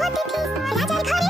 পদ্মবতী রাজার ঘরে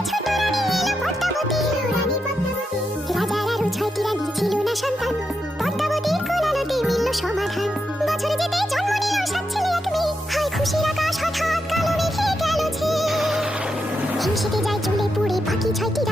পুড়ে বাকি ছয়টি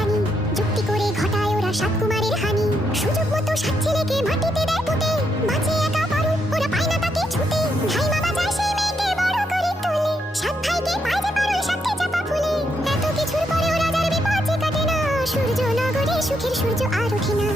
যুক্তি করে ঘটায় ওরা সাত কুমারের হানি সুযোগ মতো সাত ছেলেকে মাটিতে সূর্য আর ওঠে না।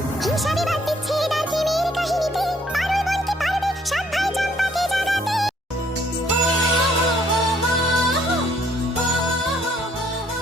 বিবাদ দিচ্ছে তার প্রেমের কাহিনীতে পারুল পারবে সাত ভাই চম্পাকে জাগাতে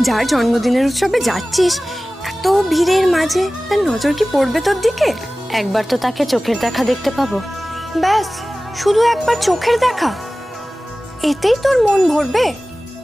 যার জন্মদিনের উৎসবে যাচ্ছিস এত ভিড়ের মাঝে তার নজর কি পড়বে তোর দিকে? একবার তো তাকে চোখের দেখা দেখতে পাবো। ব্যাস শুধু একবার চোখের দেখা। এতেই তোর মন ভরবে?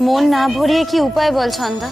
মন না ভরিয়ে কি উপায় বল ছন্দা?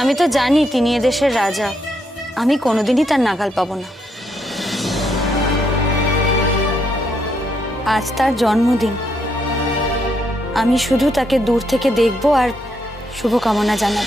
আমি তো জানি তিনি এদেশের রাজা। আমি কোনোদিনই তার নাগাল পাবো না। আজ তার জন্মদিন। আমি শুধু তাকে দূর থেকে দেখব আর শুভকামনা জানাব।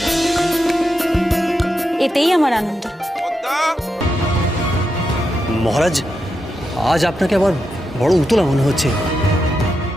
এতেই আমার আনন্দ। মহারাজ আজ আপনাকে আবার বড় উতলা মনে হচ্ছে।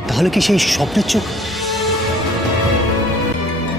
তাহলে কি সেই স্বপ্নের চোখ?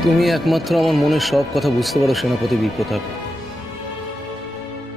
তুমি একমাত্র আমার মনের সব কথা বুঝতে পারো সেনাপতি বিপ্রতাপ।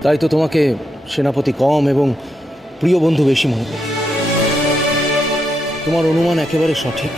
তাই তো তোমাকে সেনাপতি কম এবং প্রিয় বন্ধু বেশি মনে করি। তোমার অনুমান একেবারে সঠিক।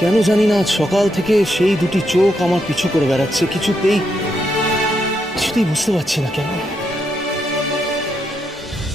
কেন জানি না আজ সকাল থেকে সেই দুটি চোখ আমার পিছু করে বেড়াচ্ছে, কিছুতেই কিছুতেই বুঝতে পারছি না কেন।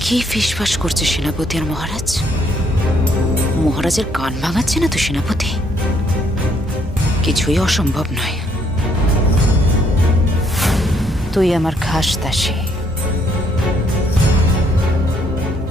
কি ফিসফাস করছে সেনাপতি আর মহারাজ? মহারাজের কান ভাঙাচ্ছে না তো সেনাপতি? কিছুই অসম্ভব নয়। তুই আমার খাস দাসী।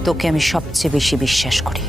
তোকে আমি সবচেয়ে বেশি বিশ্বাস করি।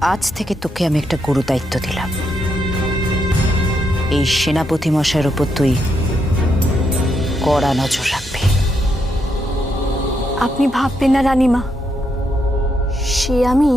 আজ থেকে তোকে আমি একটা গুরু দায়িত্ব দিলাম। এই সেনাপতি মশাইয়ের ওপর তুই কড়া নজর রাখবি। আপনি ভাববেন না, রানীমা। সে আমি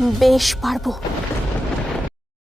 বেশ পারব।